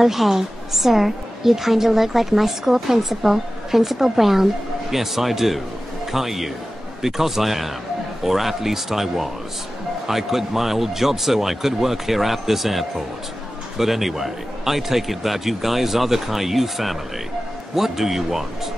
Oh hey, sir, you kinda look like my school principal, Principal Brown. Yes I do. Caillou. Because I am. Or at least I was. I quit my old job so I could work here at this airport. But anyway, I take it that you guys are the Caillou family. What do you want?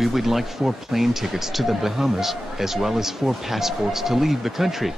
We would like four plane tickets to the Bahamas, as well as four passports to leave the country.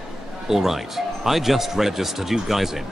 Alright, I just registered you guys in.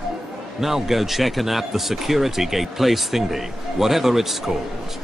Now go check in at the security gate place thingy, whatever it's called.